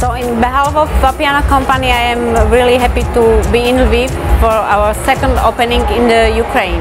So in behalf of Vapiano company, I am really happy to be in Lviv for our second opening in the Ukraine.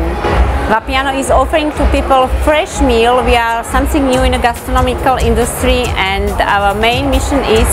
Vapiano is offering to people fresh meal. We are something new in the gastronomical industry and our main mission is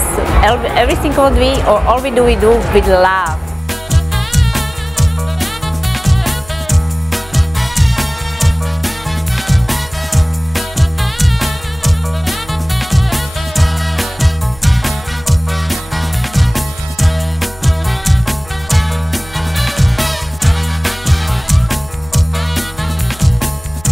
everything what we or all we do, we do with love.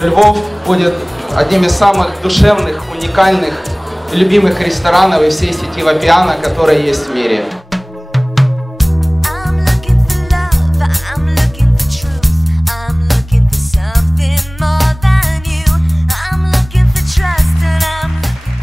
Львов будет одним из самых душевных, уникальных и любимых ресторанов из всей сети Вапиана, которая есть в мире.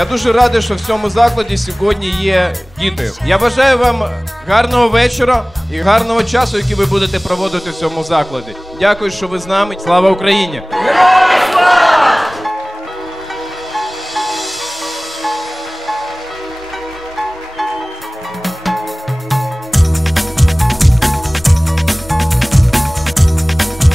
Я дуже радий, що в цьому закладі сьогодні є діти. Я бажаю вам гарного вечора і гарного часу, який ви будете проводити в цьому закладі. Дякую, що ви з нами. Слава Україні!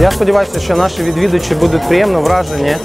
Я сподіваюся, що наші відвідувачі будуть приємно вражені е,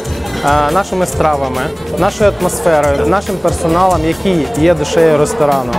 нашими стравами, нашою атмосферою, нашим персоналом, який є душею ресторану.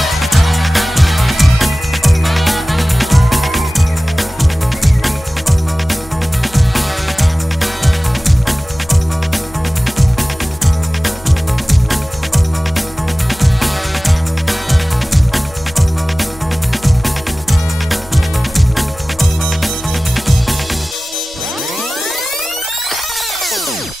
Boom.